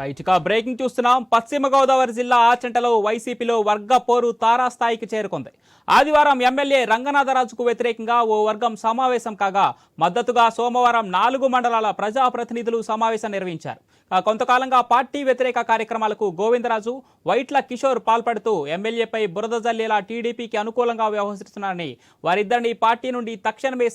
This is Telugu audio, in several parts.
right breaking చూస్తున్నాం. పశ్చిమ గోదావరి జిల్లా ఆచంటలో వైసీపీలో వర్గ పోరు తారాస్థాయికి చేరుకుంది. ఆదివారం ఎమ్మెల్యే రంగనాథరాజుకు వ్యతిరేకంగా ఓ వర్గం సమావేశం కాగా మద్దతుగా సోమవారం నాలుగు మండలాల ప్రజాప్రతినిధులు సమావేశం నిర్వహించారు. కొంతకాలంగా పార్టీ వ్యతిరేక కార్యక్రమాలకు గోవిందరాజు వైట్ల కిషోర్ పాల్పడుతూ ఎమ్మెల్యేపై బురద జల్లేలా టీడీపీకి అనుకూలంగా వ్యవహరిస్తున్నారని వారిద్దరిని పార్టీ నుండి తక్షణమే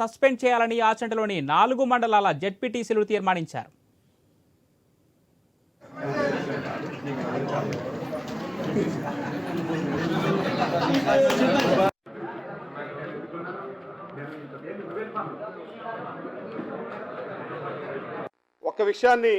సస్పెండ్ చేయాలని ఆచంటలోని నాలుగు మండలాల జెడ్పీటీసీలు తీర్మానించారు. ఒక విషయాన్ని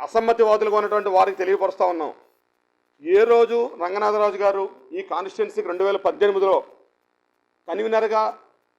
అసమ్మతివాదులుగా ఉన్నటువంటి వారికి తెలియపరుస్తూ ఉన్నాం. ఏ రోజు రంగనాథరాజు గారు ఈ కాన్స్టిట్యున్సీకి రెండు వేల పద్దెనిమిదిలో కన్వీనర్గా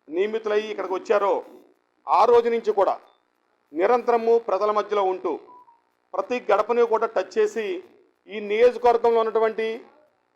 నియమితులయ్యి ఇక్కడికి వచ్చారో ఆ రోజు నుంచి కూడా నిరంతరము ప్రజల మధ్యలో ఉంటూ ప్రతి గడపని కూడా టచ్ చేసి ఈ నియోజకవర్గంలో ఉన్నటువంటి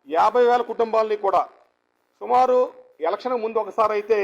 యాభై వేల కుటుంబాలని కూడా సుమారు ఎలక్షన్ ముందు ఒకసారి అయితే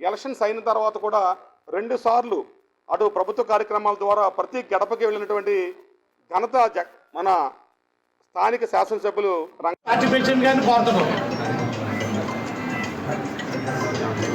ఎలక్షన్స్ అయిన తర్వాత కూడా రెండు సార్లు అటు ప్రభుత్వ కార్యక్రమాల ద్వారా ప్రతి గడపకి వెళ్ళినటువంటి ఘనత జ మన స్థానిక శాసనసభ్యులు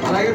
అలాగే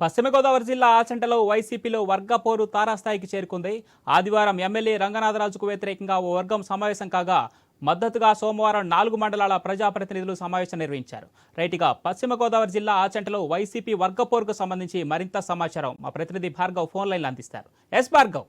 పశ్చిమ గోదావరి జిల్లా ఆచంటలో వైసీపీలో వర్గ పోరు తారాస్థాయికి చేరుకుంది. ఆదివారం ఎమ్మెల్యే రంగనాథరాజుకు వ్యతిరేకంగా ఓ వర్గం సమావేశం కాగా మద్దతుగా సోమవారం నాలుగు మండలాల ప్రజాప్రతినిధులు సమావేశం నిర్వహించారు. రైట్గా పశ్చిమ గోదావరి జిల్లా ఆచంటలో వైసీపీ వర్గ పోరుకు సంబంధించి మరింత సమాచారం మా ప్రతినిధి భార్గవ్ ఫోన్ లైన్లో అందిస్తారు. ఎస్ భార్గవ్.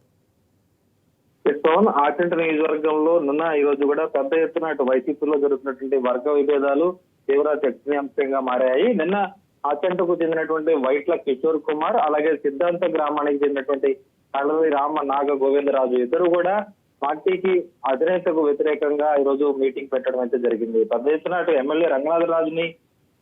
పవన్ ఆచంట నియోజకవర్గంలో నిన్న ఈ రోజు కూడా పెద్ద ఎత్తున వైసీపీలో జరుగుతున్నటువంటి వర్గ విభేదాలు తీవ్ర చర్చనీయాంశంగా మారాయి. నిన్న అచంటకు చెందినటువంటి వైట్ల కిషోర్ కుమార్ అలాగే సిద్ధాంత గ్రామానికి చెందినటువంటి కళ్ళవి రామ నాగ గోవిందరాజు ఇద్దరు కూడా పార్టీకి అధినేతకు వ్యతిరేకంగా ఈ రోజు మీటింగ్ పెట్టడం అయితే జరిగింది. పెద్ద ఎత్తున అటు ఎమ్మెల్యే రంగనాథరాజుని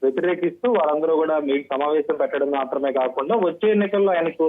వ్యతిరేకిస్తూ వారందరూ కూడా మీ సమావేశం పెట్టడం మాత్రమే కాకుండా వచ్చే ఎన్నికల్లో ఆయనకు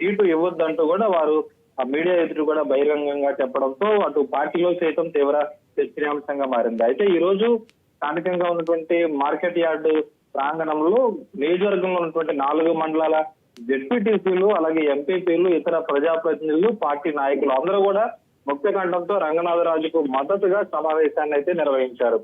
సీటు ఇవ్వద్దంటూ కూడా వారు ఆ మీడియా ఎదురు కూడా బహిరంగంగా చెప్పడంతో అటు పార్టీలో సైతం తీవ్ర చర్చనీయాంశంగా మారింది. అయితే ఈ రోజు స్థానికంగా ఉన్నటువంటి మార్కెట్ యార్డు ప్రాంగణంలో నియోజకవర్గంలో ఉన్నటువంటి నాలుగు మండలాల జెడ్పీటీసీలు అలాగే ఎంపీపీలు ఇతర ప్రజాప్రతినిధులు పార్టీ నాయకులు అందరూ కూడా ముఖ్య కంఠంతో రంగనాథరాజుకు మద్దతుగా సమావేశాన్ని అయితే నిర్వహించారు.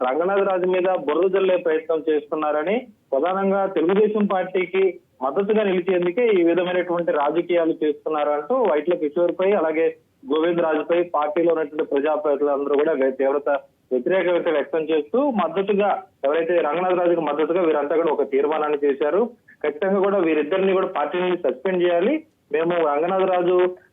రంగనాథరాజు మీద బురద జల్లే ప్రయత్నం చేస్తున్నారని ప్రధానంగా తెలుగుదేశం పార్టీకి మద్దతుగా నిలిచేందుకే ఈ విధమైనటువంటి రాజకీయాలు చేస్తున్నారంటూ వైట్ల కిషోర్ పై అలాగే గోవింద్ రాజుపై పార్టీలో ఉన్నటువంటి ప్రజాప్రతినిధులందరూ కూడా తీవ్రత వ్యతిరేకత వ్యక్తం చేస్తూ మద్దతుగా ఎవరైతే రంగనాథరాజుకు మద్దతుగా వీరంతా కూడా ఒక తీర్మానాన్ని చేశారు. ఖచ్చితంగా కూడా వీరిద్దరిని కూడా పార్టీ నుండి సస్పెండ్ చేయాలి. మేము రంగనాథరాజు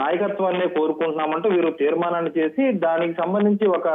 నాయకత్వాన్ని కోరుకుంటున్నామంటూ వీరు తీర్మానాన్ని చేసి దానికి సంబంధించి ఒక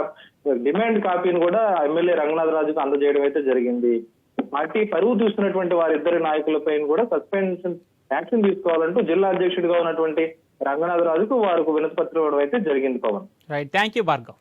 డిమాండ్ కాపీని కూడా ఎమ్మెల్యే రంగనాథరాజుకు అందజేయడం అయితే జరిగింది. పార్టీ పరువు చూస్తున్నటువంటి వారిద్దరి నాయకులపై కూడా సస్పెన్షన్ యాక్షన్ తీసుకోవాలంటూ జిల్లా అధ్యక్షుడిగా ఉన్నటువంటి రంగనాథరాజుకు వారికి వినతిపత్రం ఇవ్వడం అయితే జరిగింది Pavan. Right thank you Bhargav